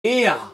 你呀，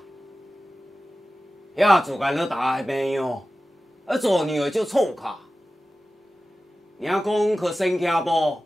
遐自家咧大朋友，啊做女儿就错卡。你讲去新加坡，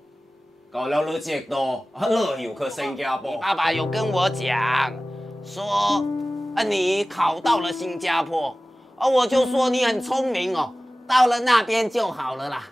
搞了了这多，啊乐有去新加坡。爸爸有跟我讲，说啊你考到了新加坡，啊我就说你很聪明哦，到了那边就好了啦。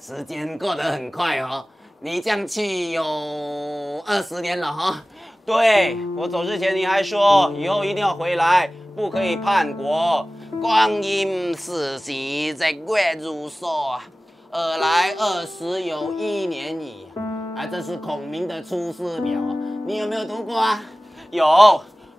时间过得很快哦，你这样去有二十年了哈。对我走之前你还说以后一定要回来，不可以叛国。光阴似箭，日月如梭啊，二来二十有一年矣。啊，这是孔明的《出师表》，你有没有读过啊？有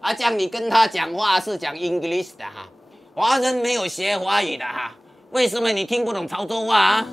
啊，这样你跟他讲话是讲 English 的哈，华人没有学华语的哈，为什么你听不懂潮州话啊？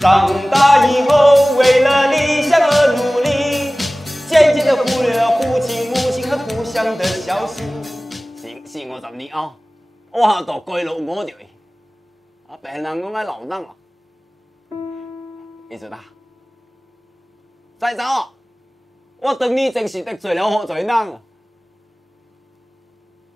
长大以后，为了理想而努力，渐渐的忽略了父亲、母亲和故乡的消息。四四五十年哦，我下度归老我着，啊别人讲爱老人哦，你做哪？再走，我当你真是得罪了好罪人！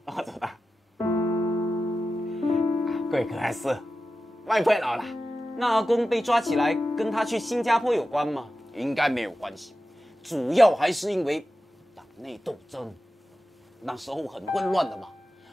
我做哪？贵客还是外配老了。那阿公被抓起来，跟他去新加坡有关吗？应该没有关系，主要还是因为党内斗争，那时候很混乱的嘛。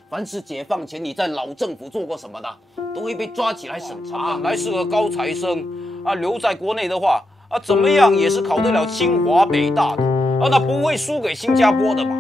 凡是解放前你在老政府做过什么的，都会被抓起来审查。本来是个高材生啊，留在国内的话啊，怎么样也是考得了清华北大的啊，那不会输给新加坡的嘛。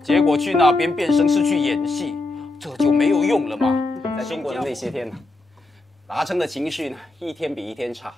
结果去那边变声是去演戏，这就没有用了嘛。在中国的那些天呢？达成的情绪呢，一天比一天差。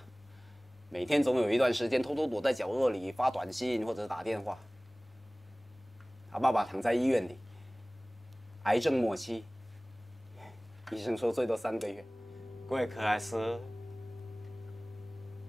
每天总有一段时间偷偷躲在角落里发短信或者打电话。他爸爸躺在医院里，癌症末期，医生说最多三个月。过去还是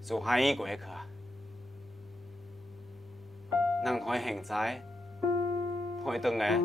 做海医过去啊？人可以现在可以回来，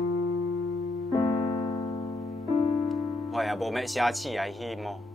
我也无咩奢侈来希望。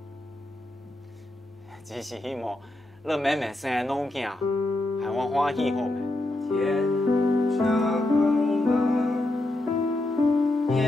只是希望恁妹妹生个囡仔，害我欢喜好咩？天长了，烟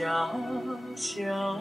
家乡